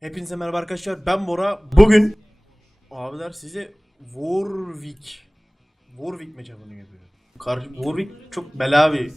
Hepinize merhaba arkadaşlar. Ben Bora. Bugün abiler size Warwick Warwick matchup'ını yapıyor. Karşı Warwick çok bela bir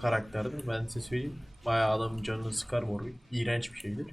karakterdir. Ben size söyleyeyim. Bayağı adamın canını sıkar Warwick. İğrenç bir şeydir.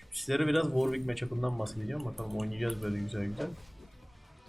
Şimdi sizlere biraz Warwick matchup'ından bahsedeceğim. Bakalım oynayacağız böyle güzel güzel.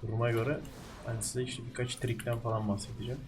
Duruma göre ben size işte birkaç trikten falan bahsedeceğim.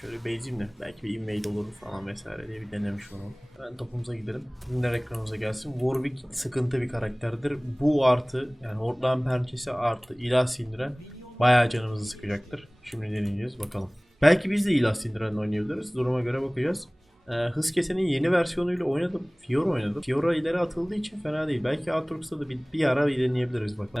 Şöyle base'im de belki bir invade olur falan vesaire diye bir denemiş onu. Ben topumuza gidelim. Ürünler ekranımıza gelsin. Warwick sıkıntı bir karakterdir. Bu artı yani Hortlan pençesi artı ilah sindiren bayağı canımızı sıkacaktır. Şimdi deneyeceğiz bakalım. Belki biz de ilah sindirenle oynayabiliriz. Duruma göre bakacağız. Ee, hız kesenin yeni versiyonuyla oynadım. Fiora oynadım. Fiora ileri atıldığı için fena değil. Belki Aatrox'ta da bir, bir ara deneyebiliriz bak. Ee,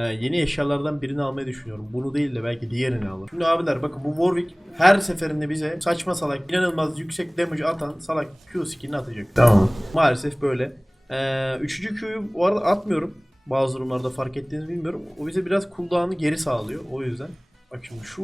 yeni eşyalardan birini almayı düşünüyorum. Bunu değil de belki diğerini alır. Şimdi abiler bakın bu Warwick her seferinde bize saçma salak inanılmaz yüksek damage atan salak Q skillini atacak. Tamam. Maalesef böyle. Ee, üçüncü Q'yu bu arada atmıyorum. Bazı durumlarda fark ettiğinizi bilmiyorum. O bize biraz cooldown'ı geri sağlıyor. O yüzden. Bak şimdi şu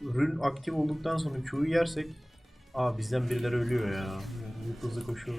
ürün aktif olduktan sonra Q'yu yersek Aa bizden birileri ölüyor ya. Hızlı koşuyor.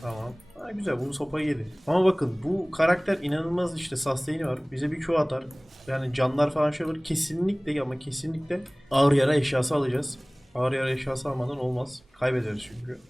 Tamam. Ha, güzel bunu sopa yedi. Ama bakın bu karakter inanılmaz işte sustain'i var. Bize bir Q atar. Yani canlar falan şey olur. Kesinlikle ama kesinlikle ağır yara eşyası alacağız. Ağır yara eşyası almadan olmaz. Kaybederiz çünkü.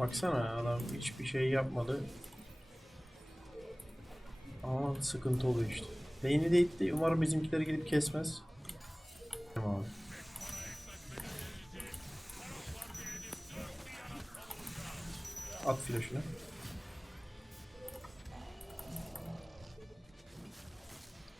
Baksana adam hiçbir şey yapmadı. Ama sıkıntı oluyor işte. Lane'i de itti. Umarım bizimkileri gidip kesmez. At flash'ını.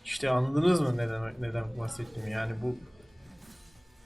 İşte anladınız mı neden neden bahsettiğimi? Yani bu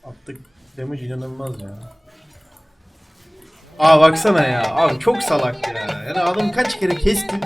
attık damage inanılmaz ya. Aa baksana ya. Abi çok salak ya. Yani adam kaç kere kestim.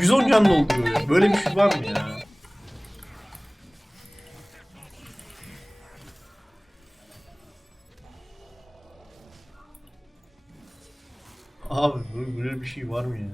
110 can dolduruyor. Böyle bir şey var mı ya? Abi böyle, bir şey var mı ya?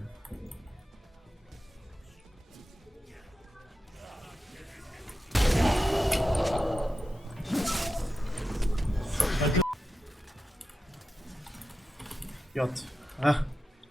Yat. Heh.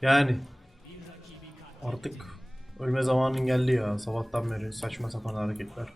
Yani. Artık ölme zamanın geldi ya. Sabahtan beri saçma sapan hareketler.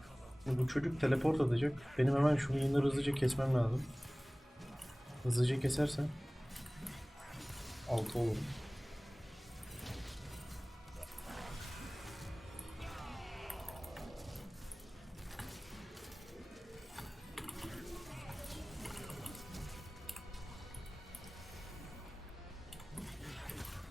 Bu çocuk teleport atacak. Benim hemen şu yayınları hızlıca kesmem lazım. Hızlıca kesersem 6 olur.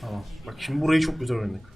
Tamam. Bak şimdi burayı çok güzel oynadık.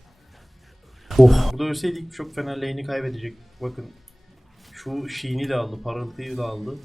Oh. Burada ölseydik çok fena lane'i kaybedecek. Bakın. Şu Sheen'i de aldı. Parıltıyı da aldı.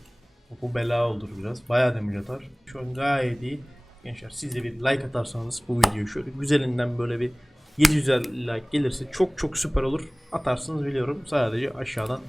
Bu bela olur biraz. Bayağı damage atar. Şu an gayet iyi. Gençler siz de bir like atarsanız bu videoyu şöyle güzelinden böyle bir 700 like gelirse çok çok süper olur. Atarsınız biliyorum. Sadece aşağıdan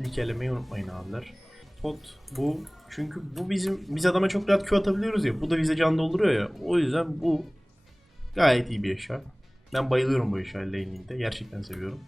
likelemeyi unutmayın abiler. Pot bu. Çünkü bu bizim biz adama çok rahat Q atabiliyoruz ya. Bu da bize can dolduruyor ya. O yüzden bu gayet iyi bir eşya. Ben bayılıyorum bu eşya laning'de. Gerçekten seviyorum.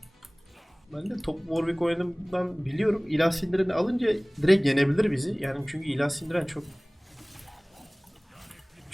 Ben de top Warwick oynadığımdan biliyorum. İlah sindireni alınca direkt yenebilir bizi. Yani çünkü ilah sindiren çok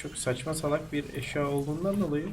çok saçma salak bir eşya olduğundan dolayı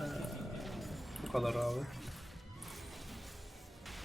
Ee, kadar abi.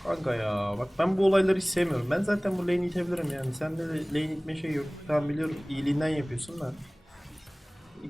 Kanka ya bak ben bu olayları hiç sevmiyorum. Ben zaten bu lane'i itebilirim yani. Sende de lane itme şey yok. Tamam biliyorum iyiliğinden yapıyorsun da.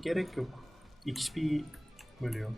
Gerek yok. XP bölüyor.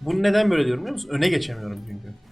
Bunu neden böyle diyorum biliyor musun? Öne geçemiyorum çünkü.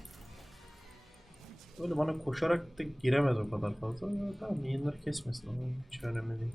Böyle bana koşarak da giremez o kadar fazla. Ya, tamam yayınları kesmesin ama hiç önemli değil.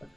Bak.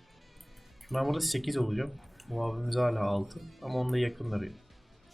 Şimdi ben burada 8 olacağım. Bu abimiz hala 6. Ama onda yakınları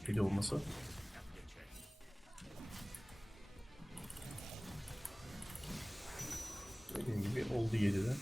7 olması. Dediğim gibi oldu 7'de.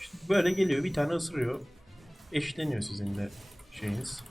İşte böyle geliyor bir tane ısırıyor. Eşleniyor sizin de şeyiniz.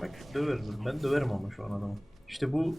Bak döveriz. Ben döverim ama şu an adamı. İşte bu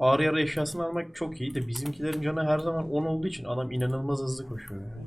ağır yara eşyasını almak çok iyi de bizimkilerin canı her zaman 10 olduğu için adam inanılmaz hızlı koşuyor yani.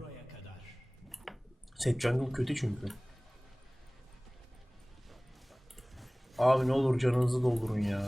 Set jungle kötü çünkü. Abi ne olur canınızı doldurun ya.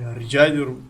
Ya rica ediyorum.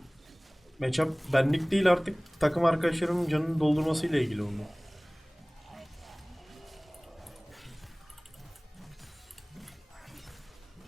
Matchup benlik değil artık takım arkadaşlarımın canını doldurmasıyla ilgili oldu.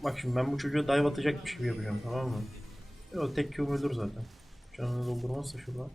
Bak şimdi ben bu çocuğa dive atacakmış gibi yapacağım tamam mı? O tek Q'm ölür zaten. Canını doldurmazsa şuradan.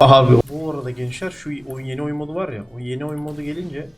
Abi bu arada gençler şu oyun yeni oyun modu var ya o yeni oyun modu gelince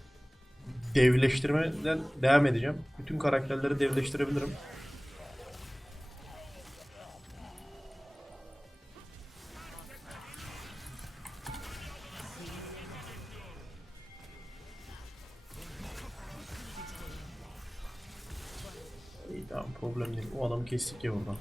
devleştirmeden devam edeceğim. Bütün karakterleri devleştirebilirim. O adamı kestik ya buradan.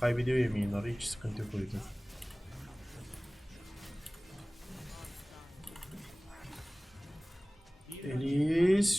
Kaybediyor yemeğinleri hiç sıkıntı yok o yüzden.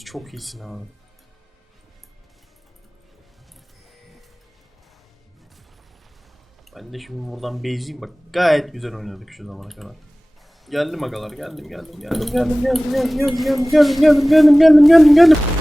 Çok iyisin abi. Ben de şimdi buradan base'iyim bak gayet güzel oynadık şu zamana kadar. Geldim agalar geldim geldim geldim geldim geldim geldim geldim geldim geldim geldim geldim geldim geldim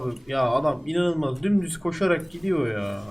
Abi ya adam inanılmaz dümdüz koşarak gidiyor ya.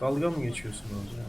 Dalga mı geçiyorsunuz ya?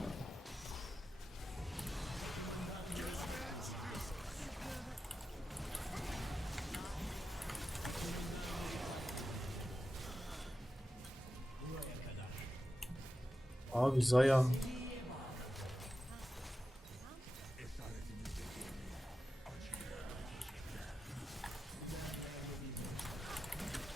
Abi Zaya.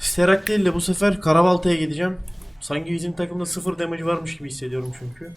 Sterak değil de bu sefer Karabalta'ya gideceğim. Sanki bizim takımda sıfır damage varmış gibi hissediyorum çünkü.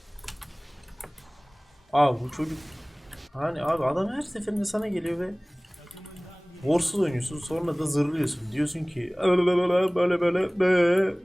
Abi bu çocuk... Hani abi adam her seferinde sana geliyor ve... Warsuz oynuyorsun sonra da zırlıyorsun. Diyorsun ki böyle böyle böyle.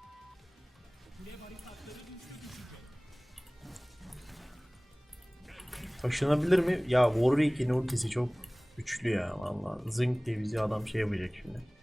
Taşınabilir mi? Ya Warwick'in ultisi çok güçlü ya vallahi. Zınk diye bizi adam şey yapacak şimdi.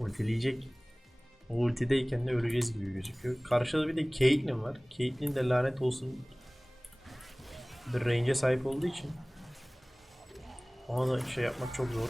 Ultileyecek. O ultideyken de öleceğiz gibi gözüküyor. Karşıda bir de Caitlyn var. Caitlyn de lanet olsun bir range'e sahip olduğu için ona da şey yapmak çok zor.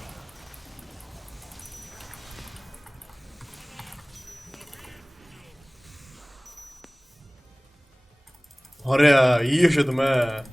Var ya iyi yaşadım ha.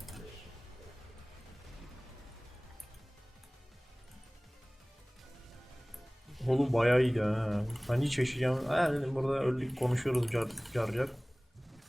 Oğlum bayağı iyiydi ha. Ben hiç yaşayacağım. Ha dedim burada öldük konuşuyoruz car car car.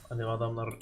Hani adamlar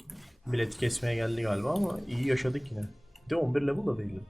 bilet kesmeye geldi galiba ama iyi yaşadık yine. Bir de 11 level da değildim.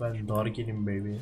Ben Darkin'im baby.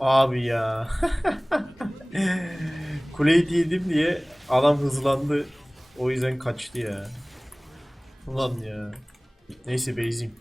Abi ya. Kuleyi yedim diye adam hızlandı. O yüzden kaçtı ya. Ulan ya. Neyse base'im.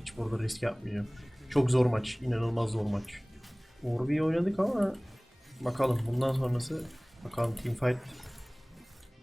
Hiç burada risk yapmayacağım. Çok zor maç. inanılmaz zor maç. Orbi'yi oynadık ama bakalım bundan sonrası bakalım teamfight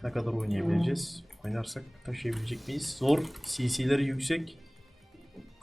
ne kadar oynayabileceğiz. Oynarsak taşıyabilecek miyiz? Zor. CC'leri yüksek.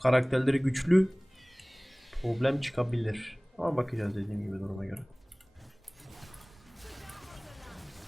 Karakterleri güçlü. Problem çıkabilir. Ama bakacağız dediğim gibi duruma göre.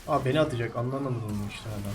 Aa beni atacak anlamadım onu işte adam.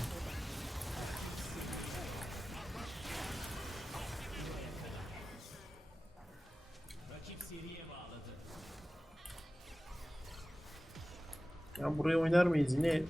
Ya buraya oynar mıyız yine?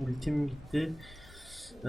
Ultim gitti. Ee,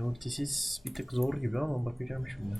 ultisiz bir tık zor gibi ama bakacağım şimdi.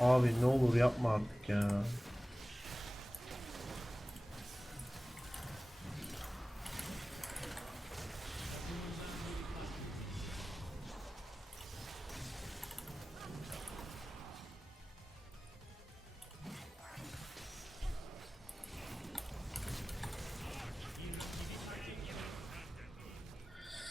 Abi ne olur yapma artık ya.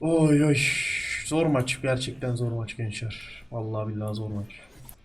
Oy oy. Zor maç. Gerçekten zor maç gençler. Vallahi billahi zor maç.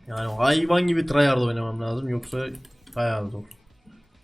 Yani hayvan gibi tryhard oynamam lazım yoksa bayağı zor.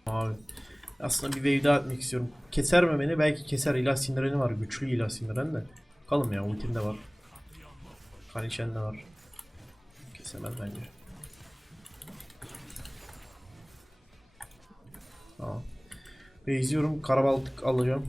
Abi. Aslında bir wave daha atmak istiyorum. Keser mi beni? Belki keser. İlah sindireni var. Güçlü ilah sindiren de. Bakalım ya. Ultim de var. Kanişen de var. Kesemez bence. Tamam. Ve izliyorum. Karabaltık alacağım.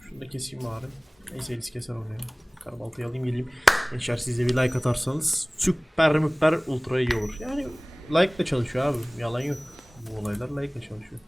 Şunu da keseyim bari. Neyse Elis keser onu ya. Karabaltayı alayım geleyim. Gençler siz de bir like atarsanız süper müper ultra iyi olur. Yani like de çalışıyor abi. Yalan yok. Bu olaylar like de çalışıyor.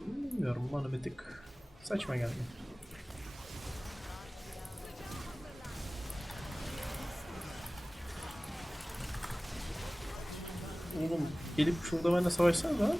Bilmiyorum bana bir tık saçma geldi. Oğlum gelip şurada benimle savaşsana da.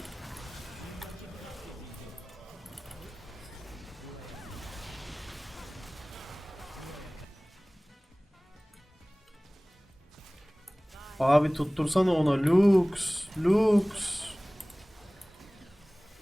Abi tuttursana ona Lux. Lux.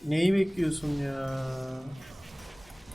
Neyi bekliyorsun ya?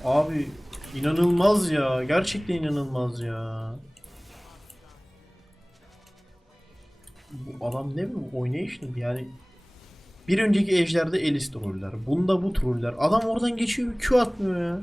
Abi inanılmaz ya. Gerçekten inanılmaz ya. Bu adam ne bu oynayışlı yani bir önceki ejderde Elis troller. Bunda bu troller. Adam oradan geçiyor Q atmıyor ya.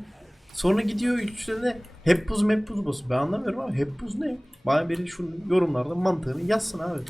Sonra gidiyor üstüne hep buz mep buz basıyor. Ben anlamıyorum ama hep buz ne? Bana biri şu yorumlarda mantığını yazsın abi.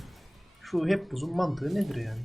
Şu hep buzun mantığı nedir yani?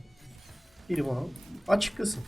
Biri bana açıklasın.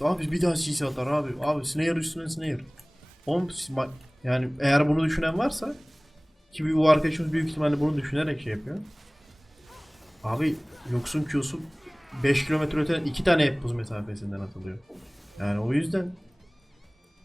Abi bir daha CC atar abi. Abi snare üstüne snare. Oğlum yani eğer bunu düşünen varsa ki bu arkadaşımız büyük ihtimalle bunu düşünerek şey yapıyor. Abi yoksun Q'su 5 kilometre öteden 2 tane hep buz mesafesinden atılıyor. Yani o yüzden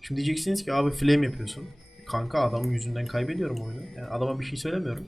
Şimdi diyeceksiniz ki abi flame yapıyorsun. Kanka adamın yüzünden kaybediyorum oyunu. Yani adama bir şey söylemiyorum.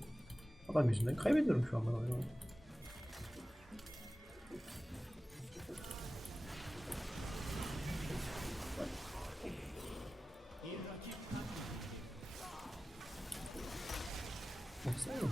Adam yüzünden kaybediyorum şu an ben oyunu.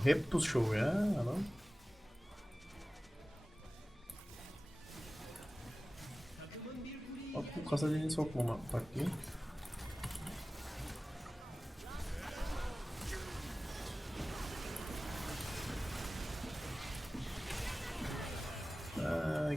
Hep buz şovu ya adam. Bak bu kasa dilini sokmama taktiği.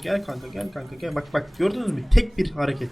Gel kanka gel kanka gel. Bak bak gördünüz mü? Tek bir hareket.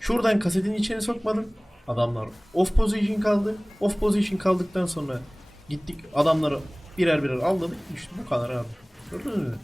Şuradan kasetin içine sokmadım. Adamlar off position kaldı. Off position kaldıktan sonra gittik adamları birer birer avladık işte bu kadar abi. Gördünüz mü?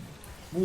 Bu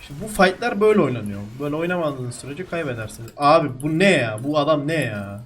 işte bu fightlar böyle oynanıyor. Böyle oynamadığınız sürece kaybedersiniz. Abi bu ne ya? Bu adam ne ya?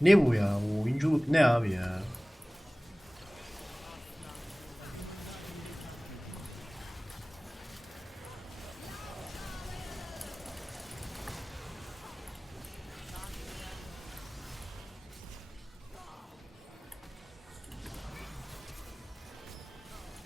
Ne bu ya? Bu oyunculuk ne abi ya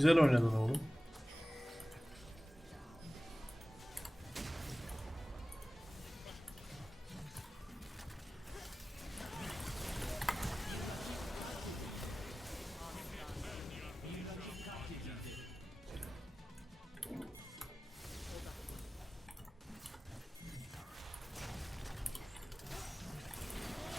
Güzel oynadın oğlum.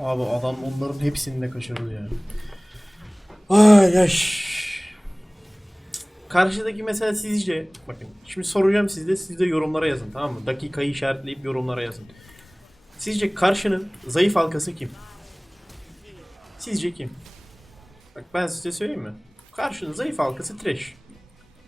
Abi adam onların hepsini de kaçırdı ya. Ay yaş. Karşıdaki mesela sizce bakın şimdi soracağım sizde siz de yorumlara yazın tamam mı? Dakikayı işaretleyip yorumlara yazın. Sizce karşının zayıf halkası kim? Sizce kim? Bak ben size söyleyeyim mi? Karşının zayıf halkası trash.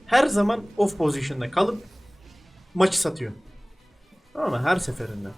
Her zaman off position'da kalıp maçı satıyor. Tamam mı? Her seferinde.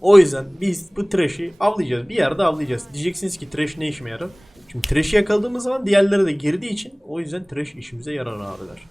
O yüzden biz bu trash'i avlayacağız. Bir yerde avlayacağız. Diyeceksiniz ki trash ne işime yarar? Çünkü trash'i yakaladığımız zaman diğerleri de girdiği için o yüzden trash işimize yarar abiler.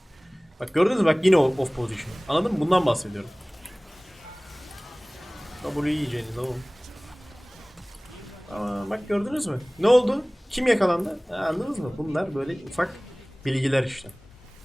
Bak gördünüz mü? Bak yine off position. Anladın mı? Bundan bahsediyorum. W yiyeceğiniz oğlum. Ama bak gördünüz mü? Ne oldu? Kim yakalandı? Ha, anladınız mı? Bunlar böyle ufak bilgiler işte.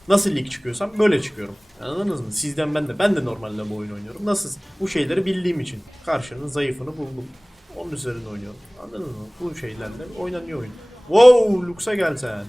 Nasıl lig çıkıyorsam böyle çıkıyorum. Anladınız mı? Sizden ben de. Ben de normalde bu oyunu oynuyorum. Nasıl? Bu şeyleri bildiğim için. Karşının zayıfını buldum. Onun üzerine oynuyorum. Anladınız mı? Bu şeylerle oynanıyor oyun. Wow! Lux'a gel sen.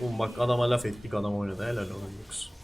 Oğlum bak adama laf ettik adam oynadı. Helal olsun Lux.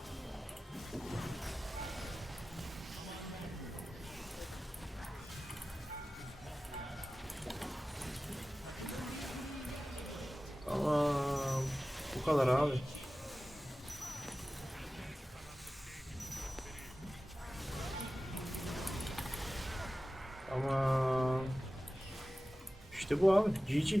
İşte bu abi. GG.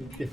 Bitti.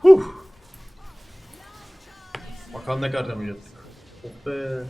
Huh. Bakalım ne kadar damage attık. Oh be.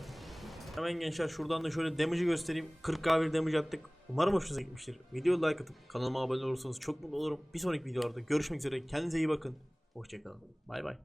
Hemen gençler şuradan da şöyle damage'ı göstereyim. 40k bir damage attık. Umarım hoşunuza gitmiştir. Video like atıp kanalıma abone olursanız çok mutlu olurum. Bir sonraki videolarda görüşmek üzere. Kendinize iyi bakın. Hoşçakalın. Bay bay.